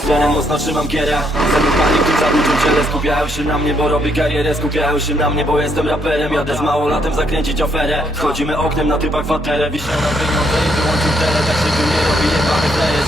Z tlenem, mocno trzymam kierę Zamykanie, który za dużym ciele. Skupiają się na mnie, bo robię karierę. Skupiają się na mnie, bo jestem raperem. Jadę z małolatem zakręcić aferę. Wchodzimy oknem na typach kwaterę Wiszę na pieniądze i wyłączył tele. Tak się tu nie robi jebany player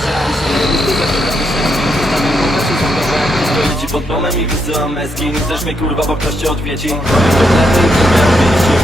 Stoję. Ci pod domem i wysyłam meski Nie chcesz mnie kurwa, bo ktoś cię odwiedzi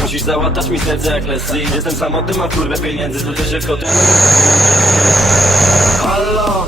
Musisz załatać mi serce jak Leslie. Jestem samotny, mam kurwę pieniędzy To też jak hotel Halo,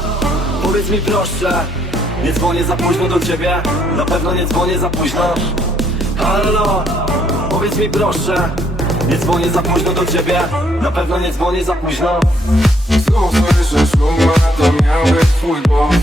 powiedz mi proszę. Nie dzwonię za późno do ciebie Na pewno nie dzwonię za późno. Halo, powiedz mi proszę. Nie dzwonię za późno do ciebie Na pewno nie dzwonię za późno. A to miał być twój głos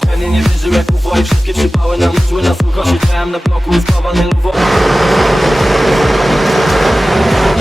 Pewnie nie wierzył jak UFO i wszystkie przypały nam uszły na sucho Siedziałem na bloku spawany luwo.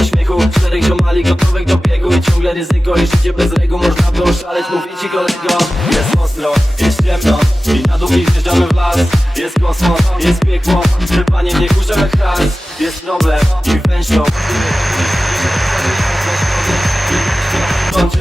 Śmiechu czterech ziomali gotowych do biegu I ciągle ryzyko i życie bez reguł Można by oszaleć, mówię ci kolego. Jest ostro, jest ciemno I na dół i wjeżdżamy w las. Jest kosmos, jest piekło Trepanie mnie kurza jak hajs Jest problem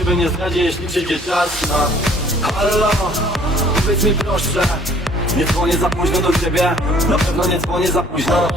Ciebie nie zdradzię, jeśli przyjdzie czas na Halo, powiedz mi proszę Nie dzwonię za późno do ciebie Na pewno nie dzwonię za późno.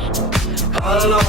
Halo,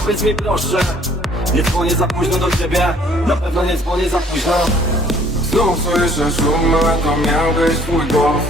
powiedz mi proszę Nie dzwonię za późno do ciebie Na pewno nie dzwonię za późno. Znów słyszę szum, to miał być twój głos.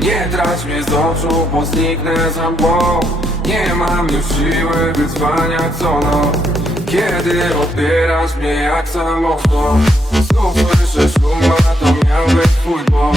Nie trać mnie z oczu, bo zniknę za mgłą. Nie mam już siły wyzwania co noc Kiedy odbierasz mnie jak samochód? Znów słyszę szum, a to miał być twój głos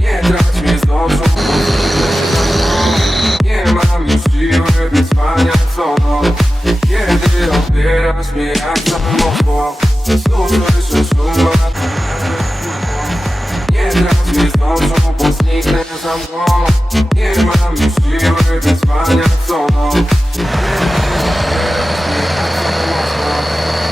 Nie trać mnie z oczu, Nie mam już siły wyzwania co noc Kiedy odbierasz mnie jak samochód? Znów słyszę szum, a to nie trać mnie z oczu, bo zniknę za mgłą